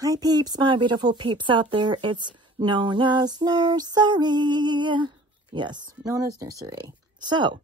Hi peeps, my beautiful peeps out there. It's Nona's Nursery. Yes, Nona's Nursery. So,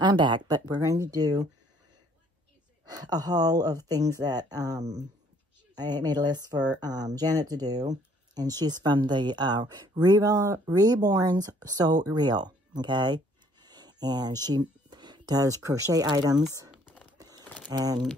I'm back, but we're going to do a haul of things that um, I made a list for um, Janet to do. And she's from the uh, Reborn's So Real, okay? And she does crochet items and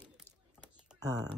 uh,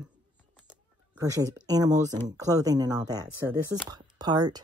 crochet animals and clothing and all that. So this is part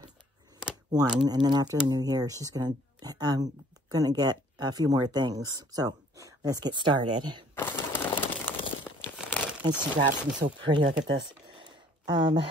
one. And then after the new year, she's going to, I'm going to get a few more things. So let's get started. And she wraps them so pretty. Look at this. Um,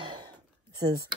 says,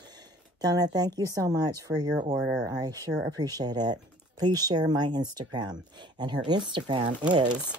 Donna, thank you so much for your order. I sure appreciate it. Please share my Instagram. And her Instagram is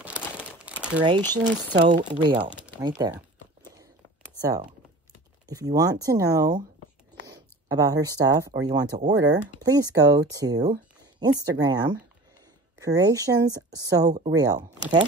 Creations So Real. Right there. So, if you want to know about her stuff or you want to order, please go to Instagram, Creations So Real, okay?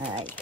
All right.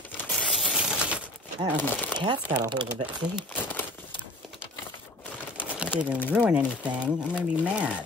I don't know if the cat's got a hold of it, see? I didn't ruin anything. I'm going to be mad.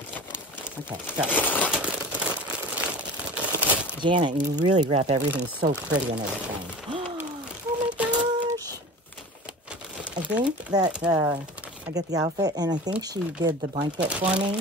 Okay, so. Janet, you really wrap everything so pretty and everything. I think that uh, I got the outfit, and I think she did the blanket for me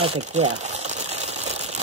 as a gift.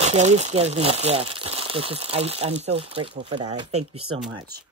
She always gives me a gift, which is, I, I'm so grateful for that. I thank you so much.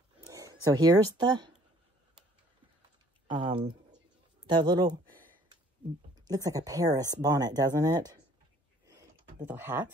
So here's the, um, the little, looks like a Paris bonnet, doesn't it? Little hat.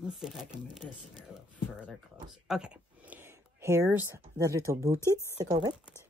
Let's see if I can move this a little further close. Okay. Here's the little booties to go with.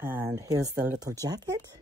And here's the little jacket.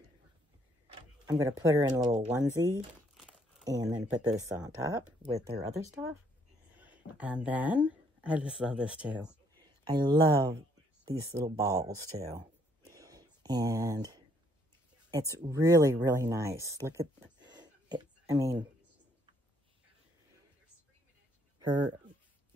I'm going to put her in a little onesie and then put this on top with her other stuff. And then, I just love this too. I love these little balls too. And it's really, really nice. Look at it. I mean, her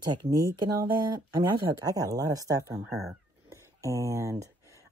technique and all that. I mean, I've I got a lot of stuff from her. And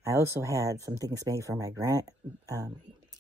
I also had some things made for my grand, um,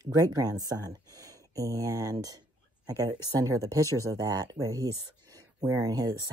great-grandson. And I got to send her the pictures of that where he's wearing his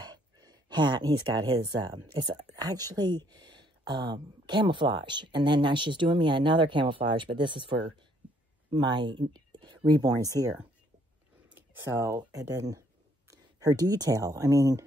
hat. And he's got his, um, it's actually um, camouflage. And then now she's doing me another camouflage, but this is for my reborns here. So, and then her detail, I mean,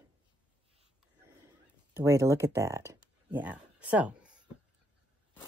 the way to look at that. Yeah. So,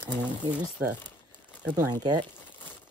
and here's the, the blanket.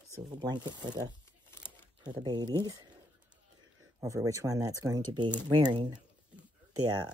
So the blanket for the for the babies. Over which one that's going to be wearing the uh,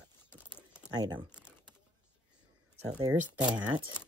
item. So there's that.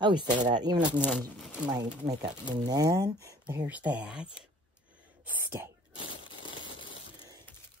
I always say that, even if I'm doing my makeup. And then there's that. Stay.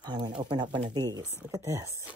I'm going to open up one of these. Look at this.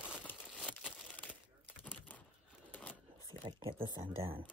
I can get this undone.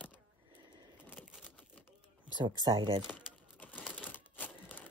I'm so excited.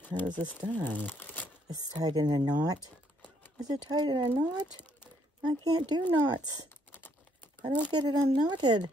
How is this done? It's tied in a knot. Is it tied in a knot? I can't do knots. I don't get it unknotted.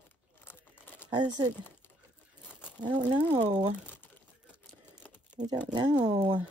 How does it? I don't know. I don't know.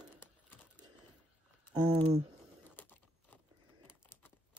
Um,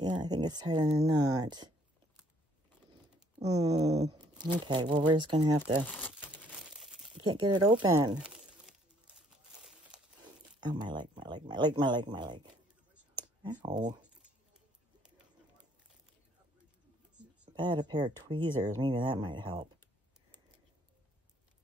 yeah, I think it's tied in a knot. Mm, okay, well, we're just going to have to... I can't get it open. Oh, my leg, my leg, my leg, my leg, my leg. Ow. If I had a pair of tweezers, maybe that might help.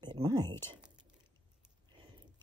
It might.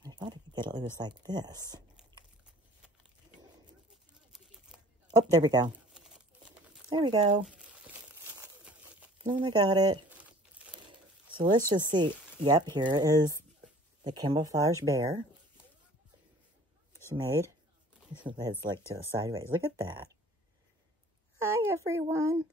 I thought I could get it loose like this. Oh, there we go. There we go. Oh, I got it. So let's just see. Yep, here is the camouflage bear she made. Head's like to the sideways. Look at that. Hi, everyone.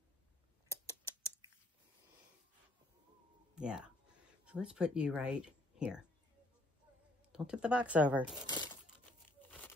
Yeah. So let's put you right here. Don't tip the box over.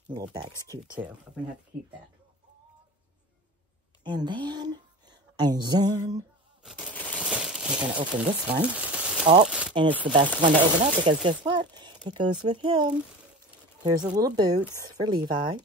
The little bag's cute too. I'm going to have to keep that. And then, and then, going to open this one. Oh, and it's the best one to open up because guess what? It goes with him. Here's the little boots for Levi.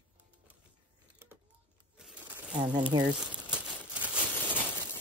And then here's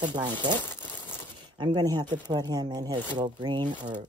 the blanket. I'm going to have to put him in his little green or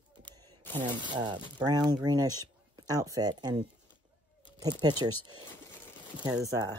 kind of uh, brown greenish outfit and take pictures because uh,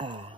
uh,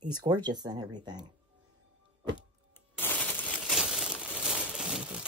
he's gorgeous and everything.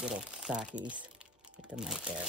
These little stockies. Put them right there.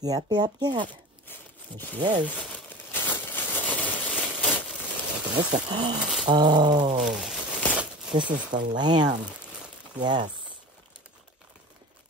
Yep, yep, yep. There she is. This one. Oh, this is the lamb. Yes.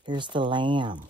Here's the lamb.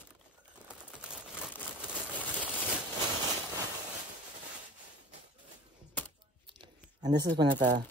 And this is one of the,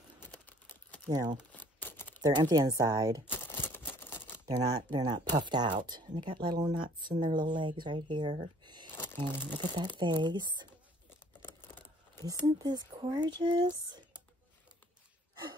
you know, they're empty inside. They're not, they're not puffed out. And they got little nuts in their little legs right here. And look at that face. Isn't this gorgeous?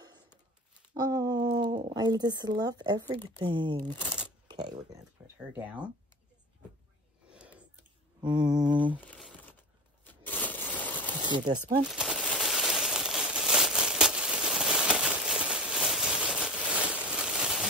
Oh, I just love everything. Okay, we're going to put her down. Mm. Let's this one.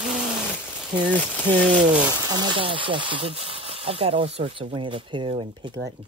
Here's Pooh. Oh my gosh, yes, did. I've got all sorts of Winnie the Pooh and Piglet and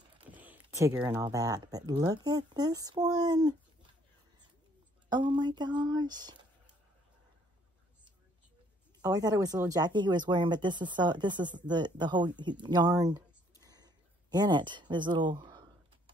Tigger and all that. But look at this one. Oh my gosh. Oh, I thought it was a little Jackie he was wearing, but this is so. This is the the whole yarn in it. This little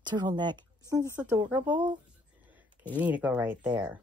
turtleneck. Isn't this adorable? Okay, you need to go right there.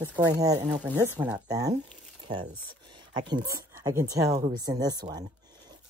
Let's go ahead and open this one up then, because I can I can tell who's in this one.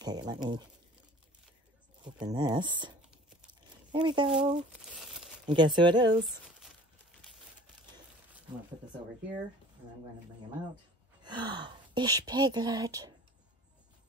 Okay, let me open this. There we go. And guess who it is? I'm going to put this over here, and I'm going to bring him out. it's Piglet.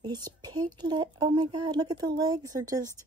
It's Piglet. Oh my God, look at the legs. They're just,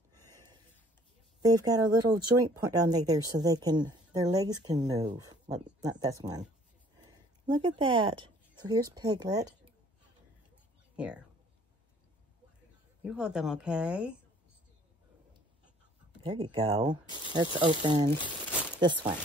they've got a little joint point down there so they can, their legs can move. Well, not this one. Look at that. So here's Piglet. Here. You hold them, okay? There you go. Let's open this one.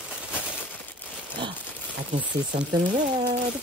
I can see something red.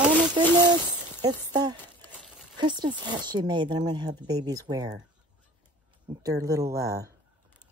Oh my goodness. It's the Christmas hat she made that I'm going to have the babies wear. Their little uh,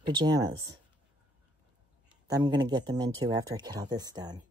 pajamas. That I'm going to get them into after I get all this done.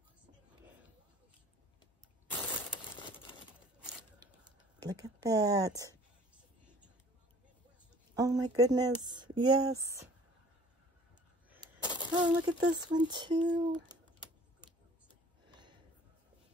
Look at that. Oh my goodness. Yes. Oh, look at this one too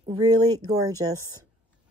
really gorgeous.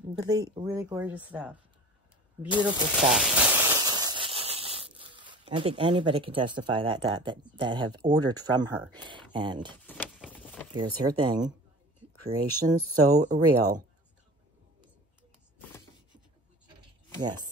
Really, really gorgeous stuff. Beautiful stuff. I think anybody can testify that, that, that, that have ordered from her. And here's her thing. Creation so real. Yes.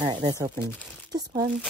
All right, let's open this one.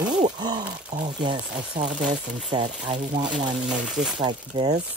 Ooh, oh yes, I saw this and said, I want one made just like this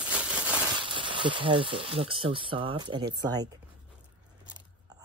because it looks so soft and it's like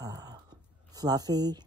uh, fluffy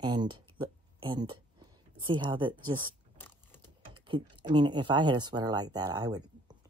and, and see how that just, I mean, if I had a sweater like that, I would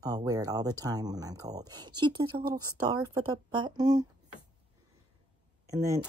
uh, wear it all the time when I'm cold. She did a little star for the button. And then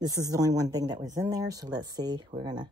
this is the only one thing that was in there. So let's see. We're going to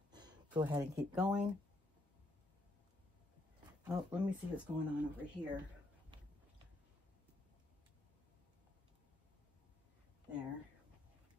go ahead and keep going. Oh, let me see what's going on over here. There.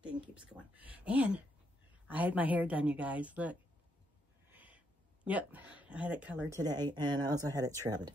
Thing keeps going. And I had my hair done, you guys. Look. Yep. I had it colored today, and I also had it trimmed.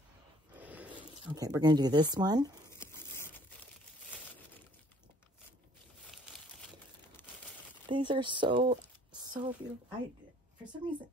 Okay, we're going to do this one. These are so, so beautiful. I for some reason,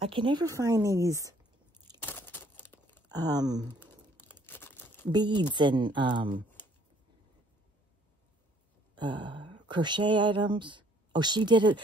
I can never find these um, beads and um, uh, crochet items. Oh, she did it.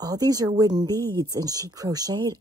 Oh, these are wooden beads, and she crocheted.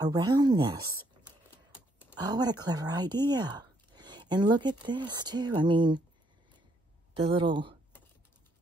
around this. Oh, what a clever idea. And look at this too. I mean, the little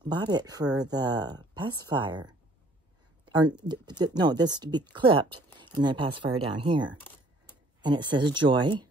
bobbit for the pacifier. Or, no, this to be clipped and then pacifier down here. And it says joy.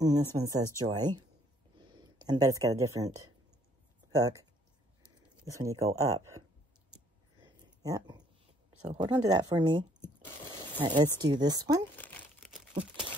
And this one says joy. And bet it's got a different hook. This one you go up. Yep. So hold on to that for me. All right, let's do this one.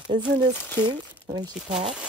Isn't this cute the way she packs?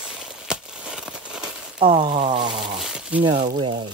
Oh, no way.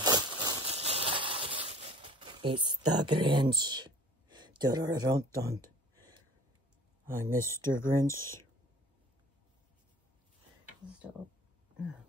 It's the Grinch. Dun -dun -dun. I'm Mr. Grinch.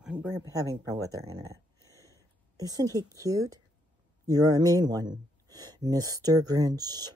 We're having trouble with our internet. Isn't he cute? You're a mean one, Mr. Grinch.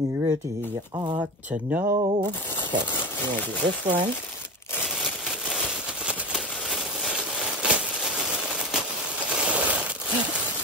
You really ought to know. Okay, we're going to do this one.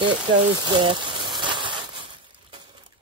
It goes with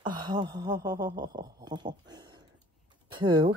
oh, Pooh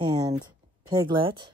and Piglet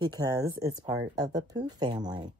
because it's part of the Pooh family.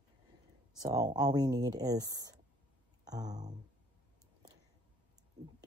So all we need is um,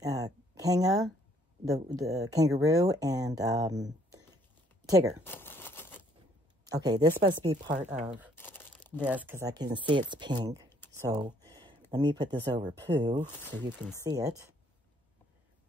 uh, Kanga, the, the kangaroo, and um, Tigger. Okay, this must be part of this because I can see it's pink. So let me put this over Pooh so you can see it.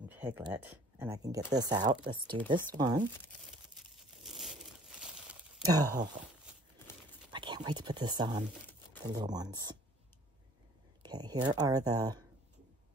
And Piglet. And I can get this out. Let's do this one. Oh, I can't wait to put this on the little ones. Okay, here are the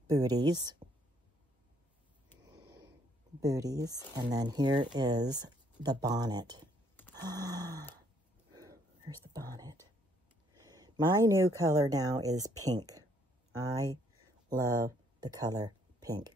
booties. Booties. And then here is the bonnet. Here's the bonnet. My new color now is pink. I love the color pink.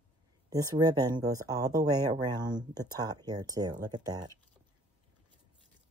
This ribbon goes all the way around the top here too. Look at that.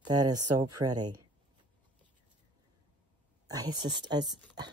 That is so pretty. I just, I, I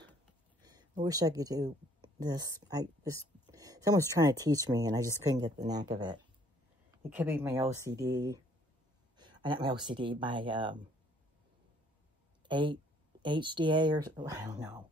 wish I could do this. I was, someone's trying to teach me and I just couldn't get the knack of it. It could be my OCD, uh, not my OCD, my um, HDA or, I don't know.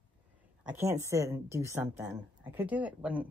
I can't sit and do something. I could do it when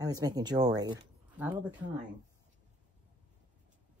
I was making jewelry. Not all the time.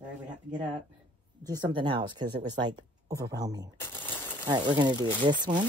But I would have to get up, do something else because it was like overwhelming. All right, we're going to do this one.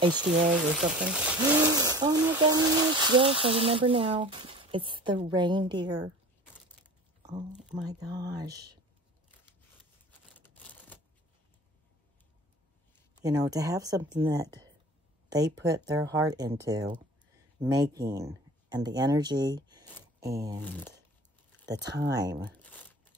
HDA or something. Oh my gosh. Yes, I remember now. It's the reindeer. Oh my gosh. you know, to have something that they put their heart into making and the energy and the time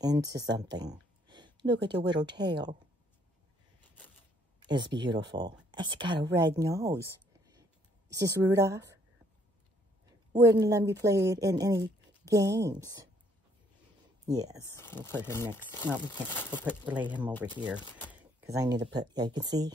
into something. Look at the little tail. It's beautiful. It's got a red nose. Is this Rudolph? Wouldn't let me play it in any games. Yes, we'll put him next. Well, we can't. We'll put lay him over here because I need to put. Yeah, you can see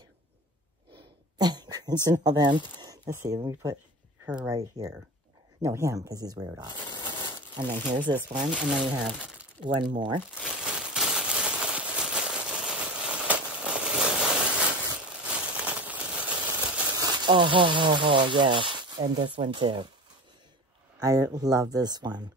Grinch and all them. Let's see, let me put her right here. No, him, because he's reared off. And then here's this one, and then we have one more. Oh, oh, oh, oh, yes. And this one too. I love this one.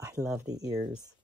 I love the ears.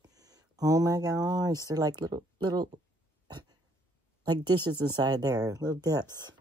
Oh my gosh, they're like little, little like dishes inside there, little dips.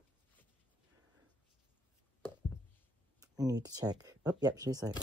I need to check. Oh, yep, she's like,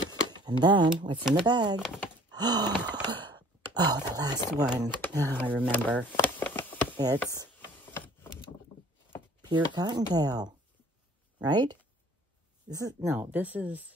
and then what's in the bag? Oh, the last one. Now I remember. It's pure cottontail, right? This is, no, this is,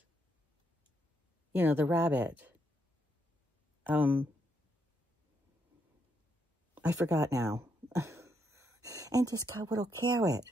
you know, the rabbit. Um, I forgot now and just a little carrot.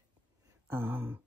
Um,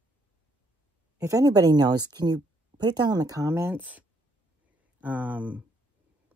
if anybody knows, can you put it down in the comments? Um,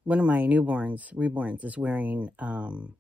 one of my newborns, reborns, is wearing um,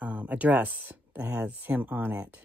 um, a dress that has him on it.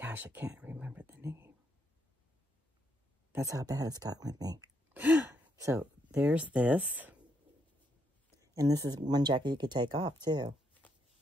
Gosh, I can't remember the name. That's how bad it's gotten with me. so there's this. And this is one jacket you could take off too.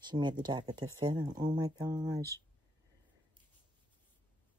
She made the jacket to fit him. Oh my gosh.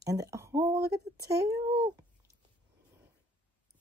And the, oh, look at the tail.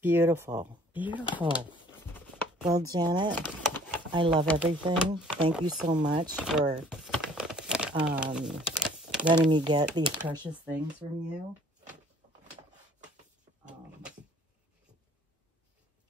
Beautiful. Beautiful. Well, Janet, I love everything. Thank you so much for um, letting me get these precious things from you.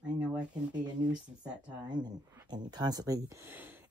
I know I can be a nuisance at time and, and constantly,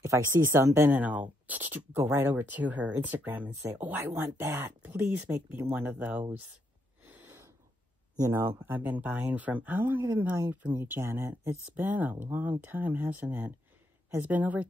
if I see something and I'll go right over to her Instagram and say, oh, I want that. Please make me one of those. You know, I've been buying from, how long have I been buying from you, Janet? It's been a long time, hasn't it? Has been over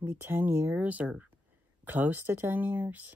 maybe 10 years or close to 10 years?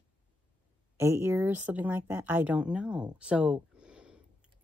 Eight years, something like that? I don't know. So,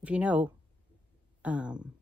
if you know, um,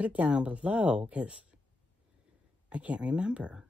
put it down below because I can't remember.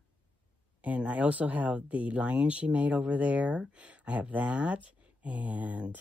And I also have the lion she made over there. I have that. And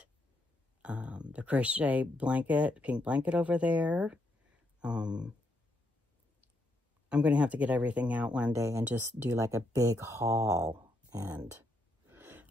um, the crochet blanket, pink blanket over there. Um, I'm going to have to get everything out one day and just do like a big haul and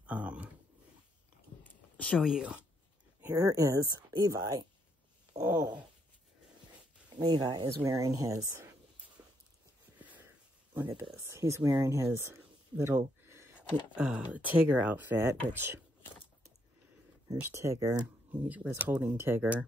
um, show you. Here is Levi. Oh, Levi is wearing his, look at this. He's wearing his little uh, Tigger outfit, which, there's Tigger. He was holding Tigger.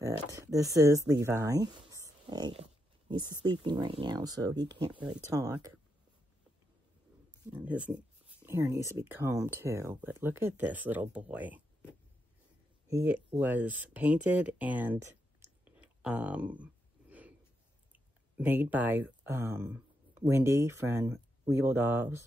But this is Levi. Hey, he's sleeping right now, so he can't really talk. And his hair needs to be combed too. But look at this little boy. He was painted and um, made by um, Wendy from Weeble Dolls.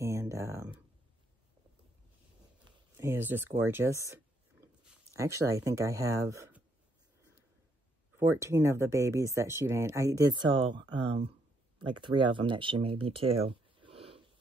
And um, he is just gorgeous. Actually, I think I have 14 of the babies that she made. I did sell um, like three of them that she made me too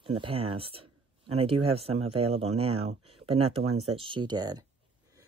in the past. And I do have some available now, but not the ones that she did.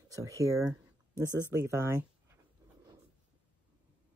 So here, this is Levi.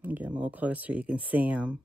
Get him a little closer, you can see him.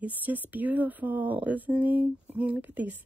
He's just beautiful, isn't he? I mean, look at these,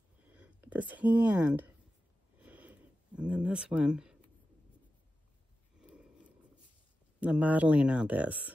look at this hand. And then this one. The modeling on this.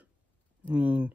I mean,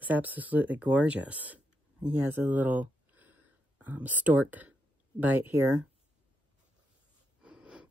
it's absolutely gorgeous. He has a little um, stork bite here.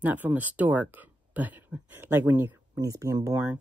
Not from a stork, but like when you when he's being born.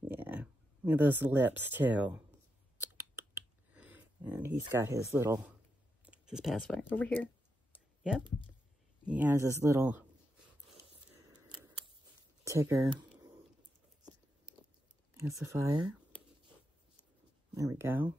Yeah, look at those lips too. And he's got his little, his password over here. Yep. He has his little Tigger pacifier. There we go.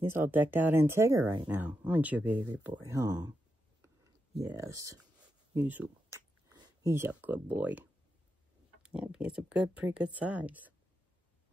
He's all decked out in Tigger right now. Aren't you, baby boy, huh? Yes. He's a, he's a good boy. Yep, he's a good, pretty good size.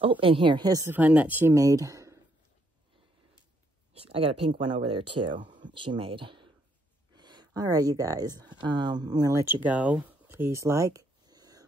oh, and here, here's the one that she made. I got a pink one over there, too, she made. All right, you guys. Um, I'm going to let you go. Please like,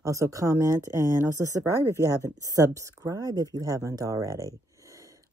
also comment, and also subscribe if you haven't. Subscribe if you haven't already.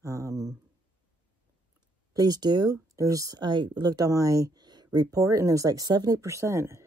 Um, please do. There's, I looked on my report and there's like 70%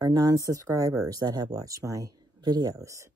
are non-subscribers that have watched my videos.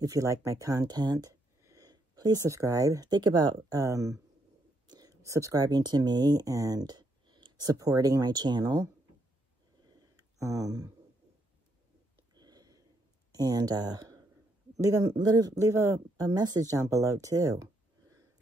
If you like my content, please subscribe. Think about um, subscribing to me and supporting my channel. Um, and uh, leave a leave, leave a, a message down below too.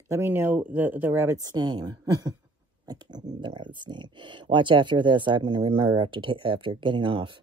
Let me know the, the rabbit's name. I can't remember the rabbit's name. Watch after this. I'm going to remember after after getting off.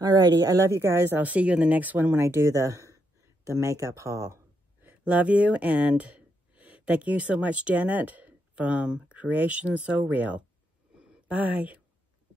Alrighty. I love you guys. I'll see you in the next one when I do the, the makeup haul. Love you. And thank you so much, Janet, from Creation So Real. Bye.